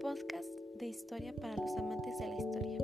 podcast de historia para los amantes de la historia.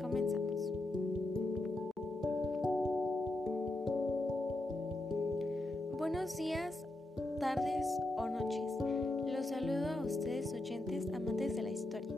Comenzamos. Buenos días, tardes o noches. Los saludo a ustedes oyentes amantes de la historia.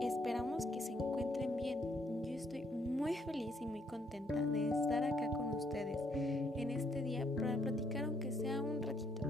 Esperamos que se encuentren bien. Yo estoy muy feliz y muy contenta de estar acá con ustedes en este día para platicar aunque sea un ratito.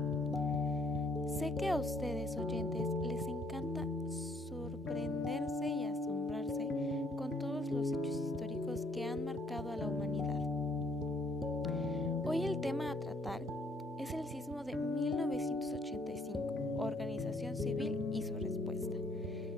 Sé que a ustedes oyentes les encanta Hoy el tema a tratar es el sismo de 1985, organización civil y su respuesta.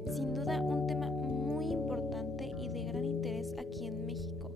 Sin duda un tema muy importante y de gran interés aquí en México.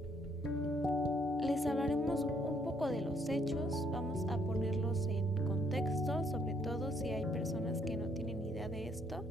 Les hablaremos un poco de los hechos, vamos a ponerlos en contexto, sobre todo si hay personas que no tienen idea de esto,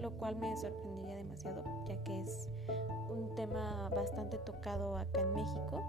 lo cual me sorprendería demasiado, ya que es un tema bastante tocado acá en México.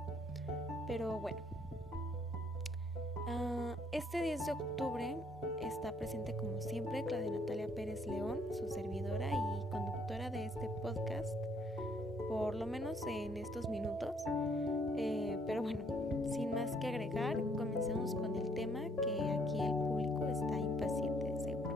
Pero bueno, Uh, este 10 de octubre está presente como siempre Claudia Natalia Pérez León, su servidora y conductora de este podcast, por lo menos en estos minutos. Eh, pero bueno, sin más que agregar, comencemos con el tema que aquí el público está impaciente, seguro.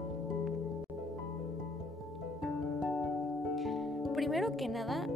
Primero que nada,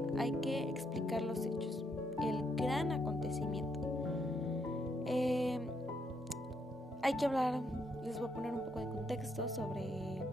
hay que hablar, les voy a poner un poco de contexto sobre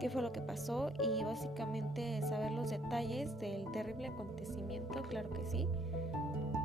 qué fue lo que pasó y básicamente saber los detalles del terrible acontecimiento, claro que sí.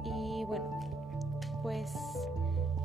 Y bueno, pues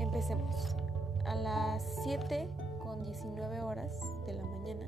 empecemos. A las 7 con 19 horas de la mañana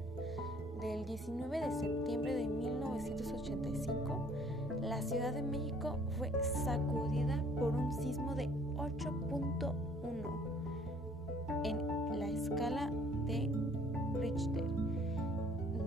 del 19 de septiembre de 1985, la Ciudad de México fue sacudida por un sismo de 8.1 en la escala de Richter.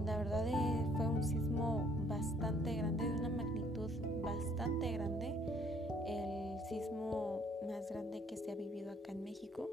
La verdad eh, fue un sismo bastante grande, de una magnitud bastante grande, el sismo más grande que se ha vivido acá en México.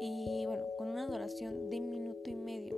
Y bueno, con una duración de minuto y medio.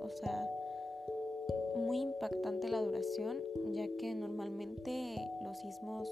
O sea, muy impactante la duración, ya que normalmente los sismos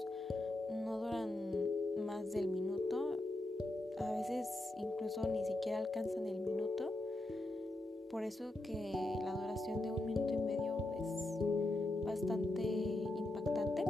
no duran más del minuto, a veces incluso ni siquiera alcanzan el minuto. Por eso que la duración de un minuto y medio es bastante impactante.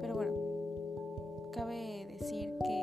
Pero bueno, cabe decir que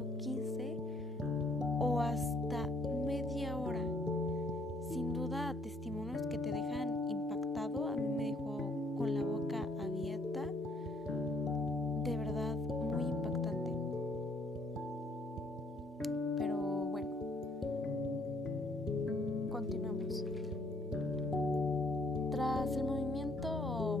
Tras el movimiento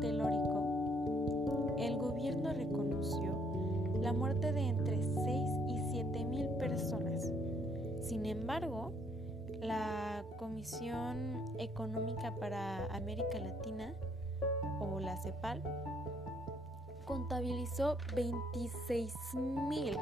telórico, el gobierno reconoció la muerte de entre 6 y 7 mil personas. Sin embargo, la Comisión Económica para América Latina, o la CEPAL, contabilizó 26 mil.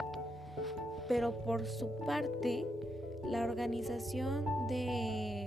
Pero por su parte, la organización de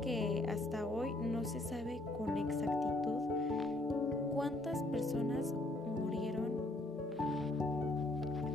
que hasta hoy no se sabe con exactitud cuántas personas murieron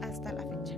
hasta la fecha.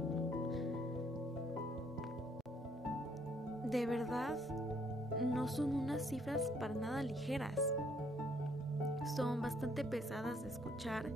De verdad, no son unas cifras para nada ligeras. Son bastante pesadas de escuchar.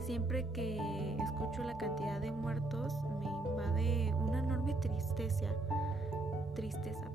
Siempre que escucho la cantidad de muertos me invade una enorme tristeza, tristeza,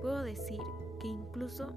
puedo decir que incluso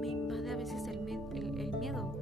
me invade a veces el, el, el miedo.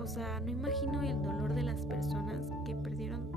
O sea, no imagino el dolor de las personas que perdieron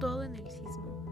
todo en el sismo,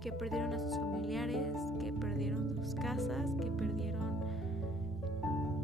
que perdieron a sus familiares, que perdieron sus casas, que perdieron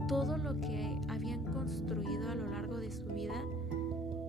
todo lo que habían construido a lo largo de su vida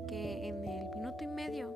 que en el minuto y medio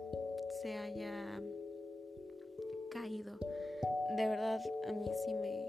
se haya caído. De verdad, a mí sí me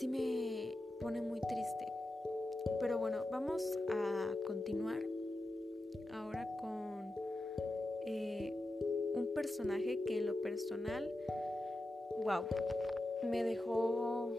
sí me pone muy triste. Pero bueno, vamos a continuar ahora con eh, un personaje que en lo personal, wow, me dejó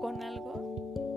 con algo,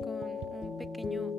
con un pequeño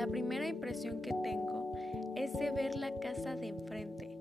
La primera impresión que tengo es de ver la casa de enfrente,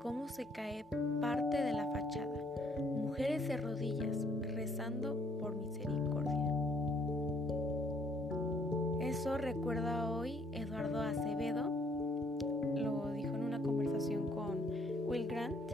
cómo se cae parte de la fachada, mujeres de rodillas rezando por misericordia. Eso recuerda hoy Eduardo Acevedo, lo dijo en una conversación con Will Grant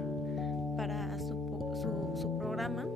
para su, programa.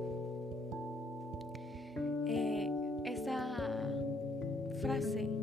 Eh, esa frase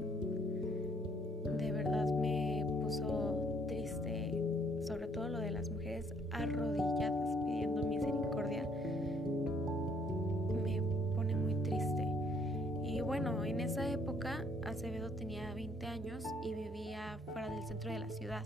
bueno, en esa época Acevedo tenía 20 años y vivía fuera del centro de la ciudad,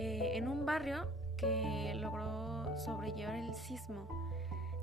eh, en un barrio que logró sobrellevar el sismo.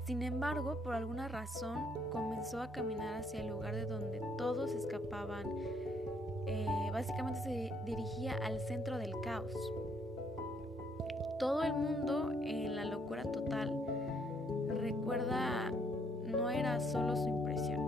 Sin embargo, por alguna razón comenzó a caminar hacia el lugar de donde todos escapaban. Eh, básicamente se dirigía al centro del caos. Todo el mundo en la locura total recuerda no era solo su impresión.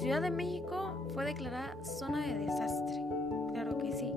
Ciudad de México fue declarada zona de desastre, claro que sí,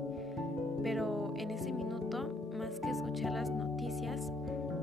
pero en ese minuto, más que escuchar las noticias,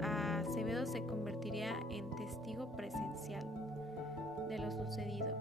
Acevedo se convertiría en testigo presencial de lo sucedido.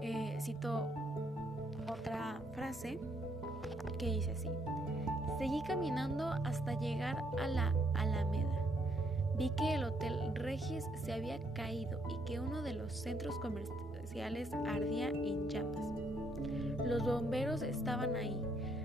Eh, cito otra frase que dice así, seguí caminando hasta llegar a la Alameda Vi que el Hotel Regis se había caído y que uno de los centros comerciales ardía en llamas. Los bomberos estaban ahí.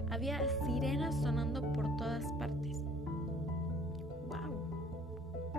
Había sirenas sonando por todas partes. ¡Wow!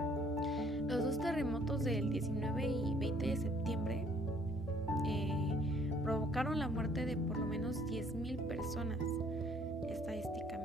Los dos terremotos del 19 y 20 de septiembre eh, provocaron la muerte de por lo menos 10.000 personas estadísticamente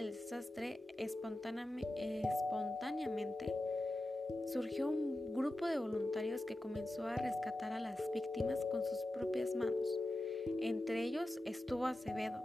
del desastre, espontáneamente, surgió un grupo de voluntarios que comenzó a rescatar a las víctimas con sus propias manos. Entre ellos estuvo Acevedo.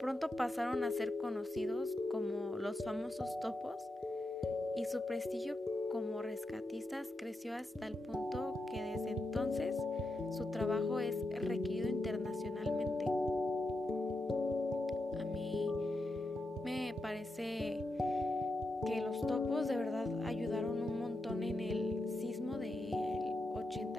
Pronto pasaron a ser conocidos como los famosos topos y su prestigio como rescatistas creció hasta el punto que desde entonces su trabajo es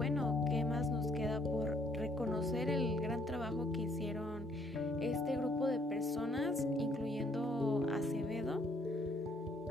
bueno, ¿qué más nos queda por reconocer el gran trabajo que hicieron este grupo de personas, incluyendo Acevedo?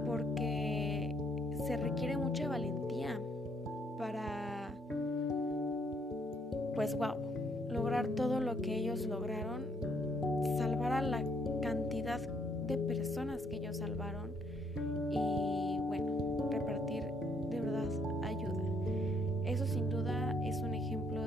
Porque se requiere mucha valentía para pues wow, lograr todo lo que ellos lograron, salvar a la cantidad de personas que ellos salvaron y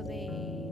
de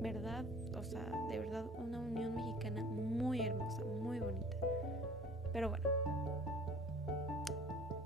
verdad, o sea, de verdad una unión mexicana muy hermosa, muy bonita. Pero bueno,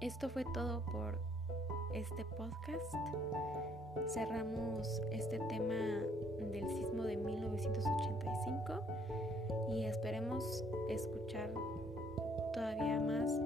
esto fue todo por este podcast cerramos este tema del sismo de 1985 y esperemos escuchar todavía más